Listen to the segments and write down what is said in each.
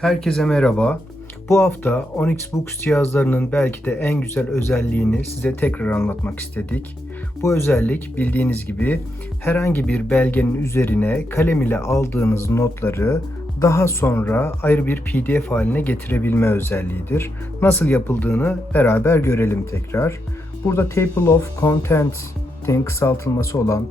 Herkese merhaba. Bu hafta Onyx Books cihazlarının belki de en güzel özelliğini size tekrar anlatmak istedik. Bu özellik bildiğiniz gibi herhangi bir belgenin üzerine kalem ile aldığınız notları daha sonra ayrı bir PDF haline getirebilme özelliğidir. Nasıl yapıldığını beraber görelim tekrar. Burada Table of Content'in kısaltılması olan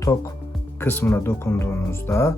TOC kısmına dokunduğunuzda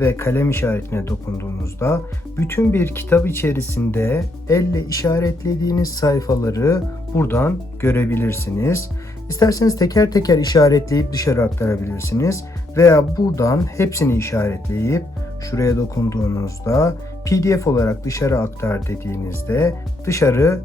ve kalem işaretine dokunduğunuzda bütün bir kitap içerisinde elle işaretlediğiniz sayfaları buradan görebilirsiniz. İsterseniz teker teker işaretleyip dışarı aktarabilirsiniz veya buradan hepsini işaretleyip şuraya dokunduğunuzda PDF olarak dışarı aktar dediğinizde dışarı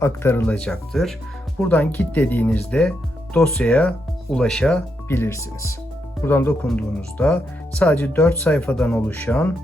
aktarılacaktır. Buradan git dediğinizde dosyaya ulaşabilirsiniz. Buradan dokunduğunuzda sadece 4 sayfadan oluşan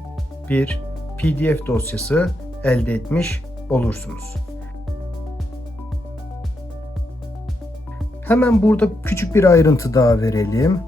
bir PDF dosyası elde etmiş olursunuz. Hemen burada küçük bir ayrıntı daha verelim.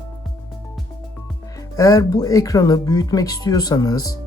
Eğer bu ekranı büyütmek istiyorsanız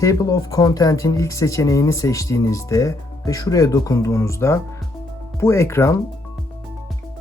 Table of Content'in ilk seçeneğini seçtiğinizde ve şuraya dokunduğunuzda bu ekran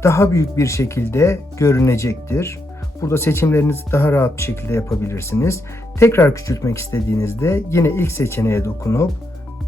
daha büyük bir şekilde görünecektir. Burada seçimlerinizi daha rahat bir şekilde yapabilirsiniz. Tekrar küçültmek istediğinizde yine ilk seçeneğe dokunup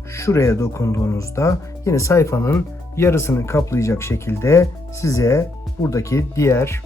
şuraya dokunduğunuzda yine sayfanın yarısını kaplayacak şekilde size buradaki diğer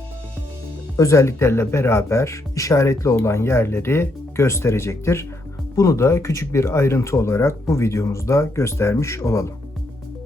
özelliklerle beraber işaretli olan yerleri gösterecektir. Bunu da küçük bir ayrıntı olarak bu videomuzda göstermiş olalım.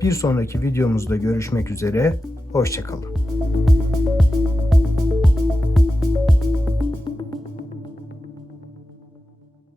Bir sonraki videomuzda görüşmek üzere, hoşçakalın.